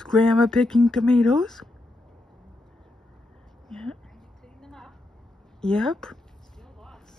Is Grandma picking tomatoes? Yeah. Trying to clean them up. Yep. Still lots.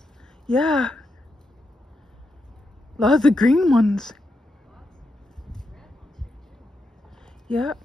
Yeah. Lots of green ones. Lots of red ones here too. Yep.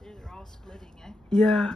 They're all splitting, eh? Yeah.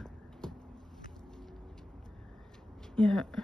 Yeah. I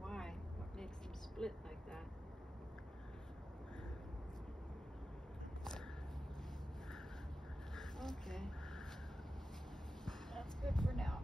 why? What makes them split like that? Okay. That's good for now.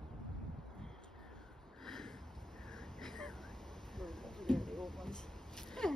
Over there, the old ones.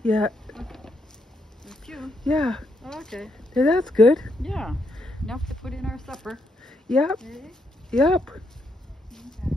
Yeah. A. Yeah. Okay. Yeah, That's good. Yeah. Enough to put in our supper. Yep. Eh? Yep. Okay.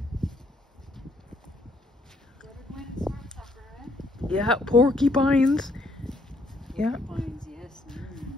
Better go in and start supper, eh? Yeah. Porcupines. Yeah. Porcupines, yes. Mm.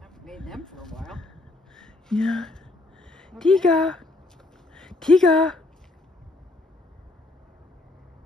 Haven't made them for a while. Yeah. Okay. Tiga. Tiga.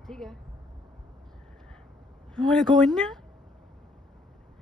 Tiga, You wanna go in now?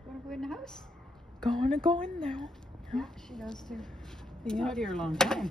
wanna go in the house? Gonna go in now. Yeah, she does too. Been Yeah. out here a long time.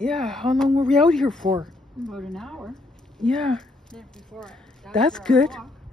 Yeah. How long were we out here for? About an hour. Yeah. Then before I- That's good.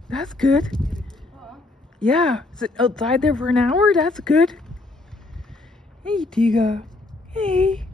That's good. we had a. Yeah. Sit outside oh, there for an hour. That's good. Hey, Tiga. Hey.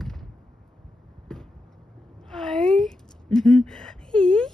Hi. hey.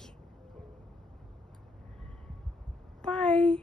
Bye.